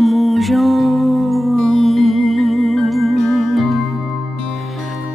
mù rong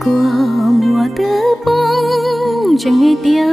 qua mùa tứ bông chẳng hay tia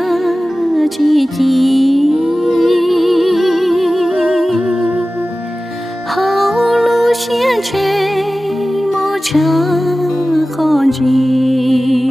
chi chi. Hao lu xia chê mô cha khó gì.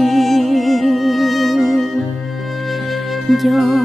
Do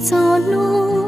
gió nỗi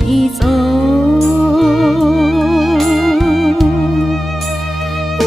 chỉ dấu.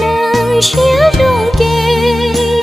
Nàng xia rong kê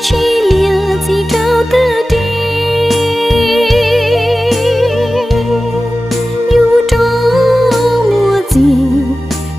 chỉ lìa gì trao tư đi. Yêu cho mùa gì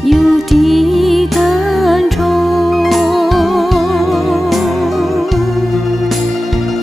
yêu đi tan trôi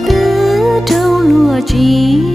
từ trâu lùa chỉ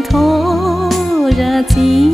chân thô ra chỉ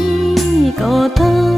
có thơ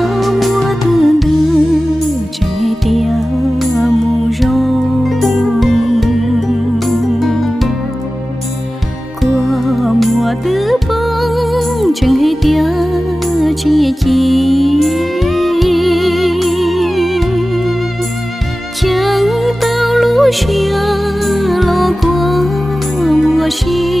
mùa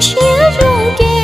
xia rung kê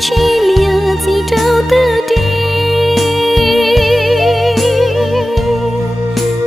chi lia gì trao tư đi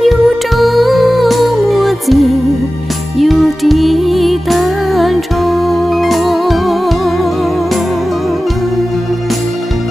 yêu cho mùa gì yêu đi tan trôi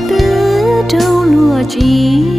từ trâu lúa chỉ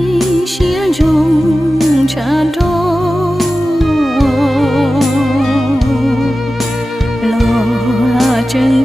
lo chân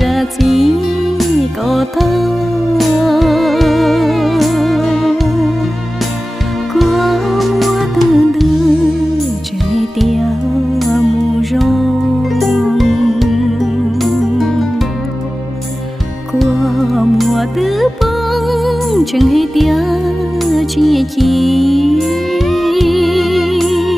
ra chỉ có ta, qua mùa từ từ trời tia mù rông qua mùa từ bóng chẳng hay tia chi chi.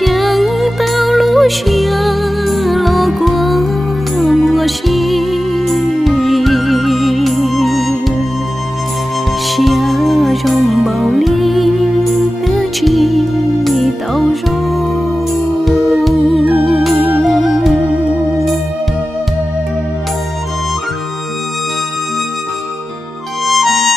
Chẳng tao lúa xia 心。